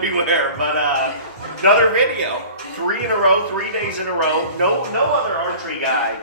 everywhere. But uh, another video, three in a row, three days in a row. No, no other archery guy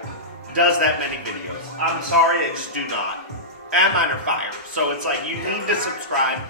does that many videos. I'm sorry, they just do not. And mine are fire. So it's like you need to subscribe.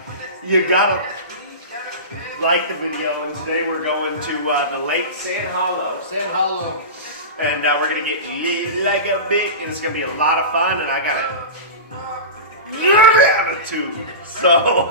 You gotta like the video. And today we're going to uh, the Lake Sand Hallow. Sand Hallow. And uh, we're gonna get lit like a big, and it's gonna be a lot of fun. And I got a attitude, so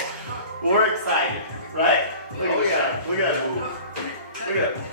we're excited, right? Look at yeah. Look at that move. Look at that.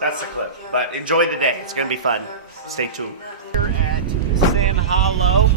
That's the clip. But enjoy the day. It's gonna be fun. Stay tuned. We're at Sand Hallow.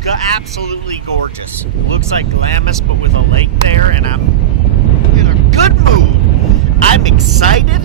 Go- absolutely gorgeous. Looks like Glamis, but with a lake there, and I'm in a good mood. I'm excited.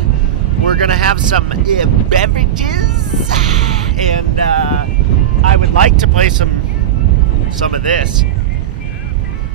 We're gonna have some uh, beverages, and uh, I would like to play some some of this,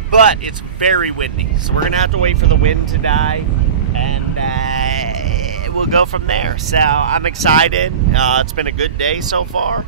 but it's very windy, so we're gonna have to wait for the wind to die, and uh, we'll go from there. So I'm excited. Uh, it's been a good day so far.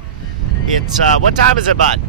It's uh, what time is it, bud?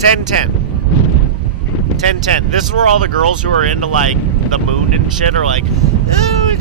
10 10. 10 10. This is where all the girls who are into like the moon and shit are like,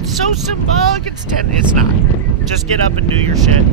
it's so symbolic. It's 10. It's not. Just get up and do your shit.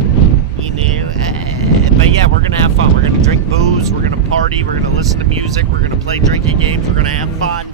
You know. Uh, but yeah, we're to have fun. We're to drink booze. We're to party. We're to listen to music. We're to play drinking games. We're to have fun.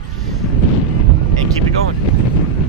And keep it going.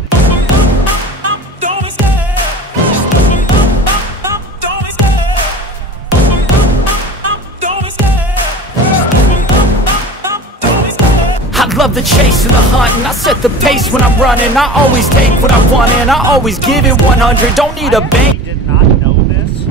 The chase and the hunt and I set the pace when I'm running I always take what I want and I always give it 100 Don't need a bank did not know this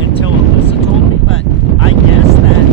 until Alyssa told me, but I guess that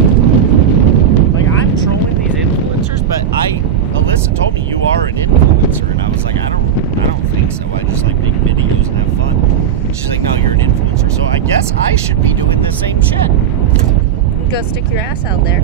like I'm trolling these influencers, but I Alyssa told me you are an influencer, and I was like, I don't, I don't think so. I just like make videos and have fun. She's like, No, you're an influencer, so I guess I should be doing the same shit. Go stick your ass out there.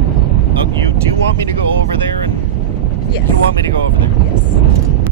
Uh, you do want me to go over there and Yes. you want me to go over there? Yes.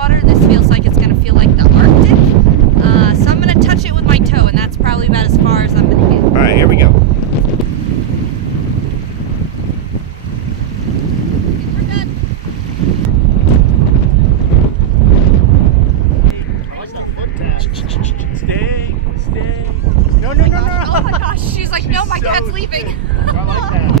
I like that.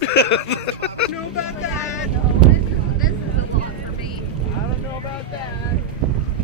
know about that. This is, this is a lot for me. I don't know about that.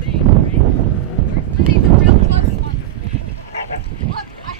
These are real close ones. Look, I-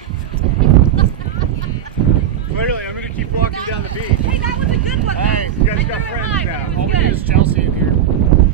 Clearly, I'm gonna keep walking down the beach. Hey, that was a good one. Hey, though. you guys I got threw it friends high. now. That All was we need good. is Chelsea in here.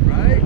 Right?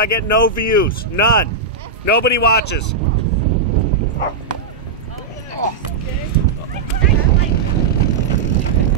I get no views, none. Nobody watches.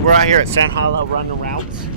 We're out here at Sand Hallow running routes.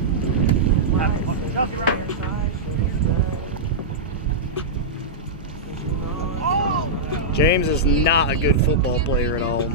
James is not a good football player at all.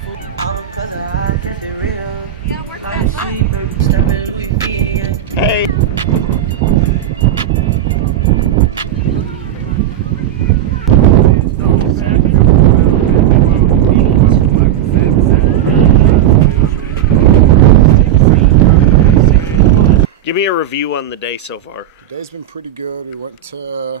Give me a review on the day so far. The Day's been pretty good. We went to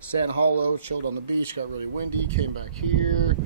Sand Hallow, chilled on the beach, got really windy, came back here.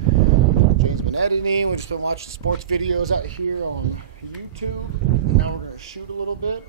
James been editing. We've just been watching sports videos out here on YouTube. Now we're gonna shoot a little bit,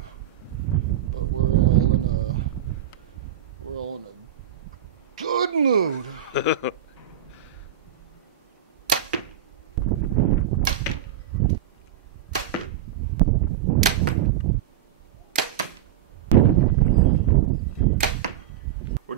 but we're all in a we're all in a good mood.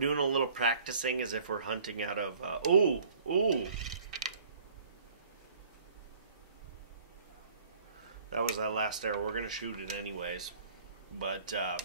doing a little practicing as if we're hunting out of. Uh, ooh, ooh. That was that last arrow. We're gonna shoot it anyways, but uh,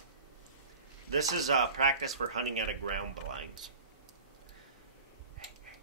this is uh, practice for hunting out of ground blinds. Hey, hey.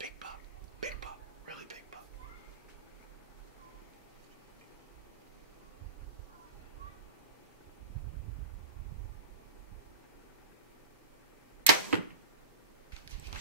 Big buck, big buck, really big buck.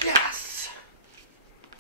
Yes!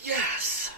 Yes!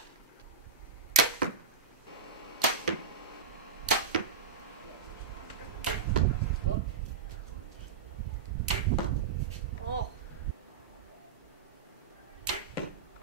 Oh.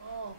Oh.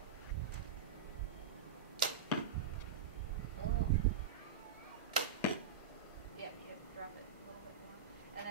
Yeah, you drop it a little bit more. And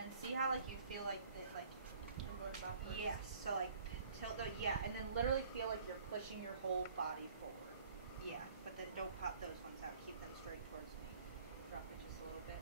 then see how like you feel like the like Yes. So like tilt the yeah, and then literally feel like you're pushing your whole body forward. Yeah, but then don't pop those ones out. Keep them straight towards me. Drop it just a little bit.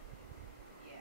Yeah.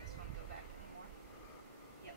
This one go back anymore. Yep.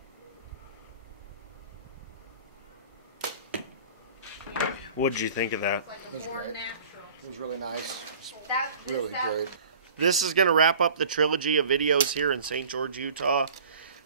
What'd you think of that? Like That's a more great. natural. It was really nice. That Really that, great. This is going to wrap up the trilogy of videos here in St. George, Utah.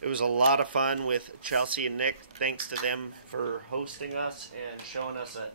It was a lot of fun with Chelsea and Nick. Thanks to them for hosting us and showing us a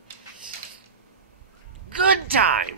good time.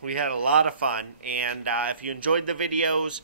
We had a lot of fun. And uh, if you enjoyed the videos,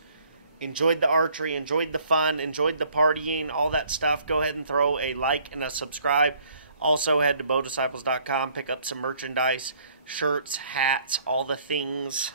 enjoyed the archery, enjoyed the fun, enjoyed the partying, all that stuff, go ahead and throw a like and a subscribe. Also, head to bowdisciples.com, pick up some merchandise, shirts, hats, all the things.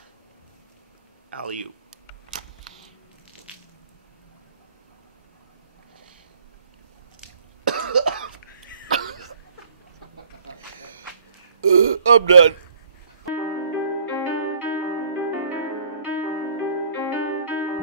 Alley I'm done.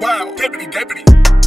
Wow, deputy, deputy.